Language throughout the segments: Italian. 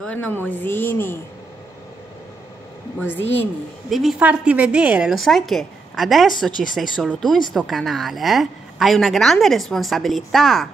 Buongiorno Mosini. Mosini, devi farti vedere, lo sai che adesso ci sei solo tu in sto canale, eh? Hai una grande responsabilità.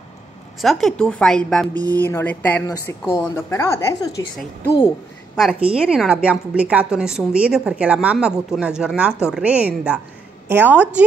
So che tu fai il bambino, l'eterno secondo, però adesso ci sei tu. Guarda che ieri non abbiamo pubblicato nessun video perché la mamma ha avuto una giornata orrenda. E oggi?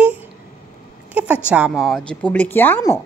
Che facciamo oggi? Pubblichiamo?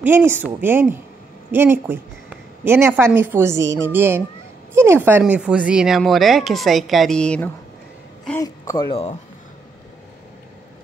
Vieni su, vieni, vieni qui. Vieni a farmi i fusini, vieni. Vieni a farmi i fusini, amore, eh, che sei carino. Eccolo.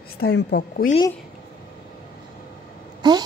Stai un po' qui. Eh?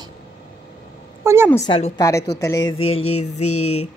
Vogliamo salutare tutte le zie e gli zii.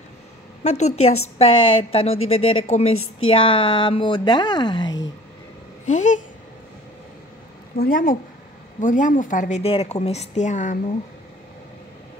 Ma tutti aspettano di vedere come stiamo, dai. Eh? Vogliamo, vogliamo far vedere come stiamo?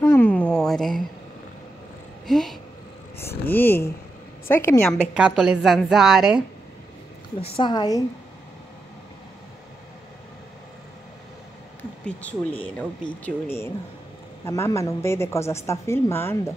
Amore. Eh? Sì. Sai che mi hanno beccato le zanzare? Lo sai? Picciolino, picciolino. La mamma non vede cosa sta filmando.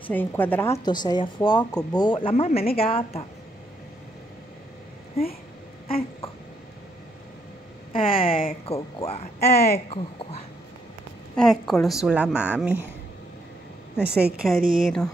Sei inquadrato, sei a fuoco, boh. La mamma è negata. Eh? Ecco. Ecco qua, ecco qua. Eccolo sulla mami. E sei carino.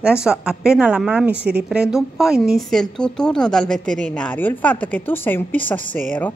Adesso appena la mamma si riprende un po' inizia il tuo turno dal veterinario. Il fatto che tu sei un pissassero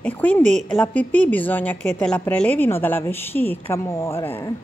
e quindi la pipì bisogna che te la prelevino dalla vescica, amore.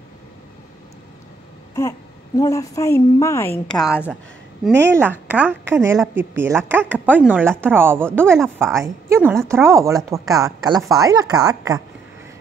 Eh, non la fai mai in casa, né la cacca né la pipì. La cacca poi non la trovo. Dove la fai? Io non la trovo la tua cacca. La fai la cacca?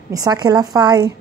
Mi sa che la fai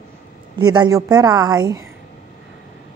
lì dagli operai.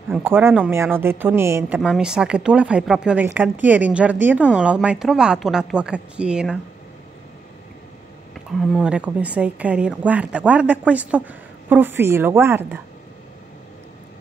Ancora non mi hanno detto niente, ma mi sa che tu la fai proprio nel cantiere, in giardino non l'ho mai trovato una tua cacchina. Oh, amore, come sei carino. Guarda, guarda questo profilo, guarda.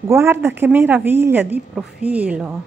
Guarda che meraviglia di profilo.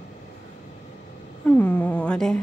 Amore.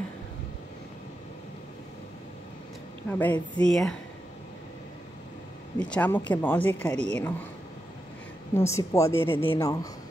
Vabbè, zia. Diciamo che Mosi è carino. Non si può dire di no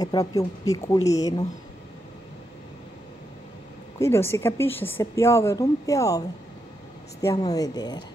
è proprio un piccolino. Qui non si capisce se piove o non piove. Stiamo a vedere.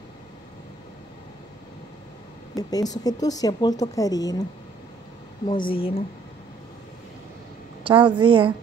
Io penso che tu sia molto carino mosino ciao zia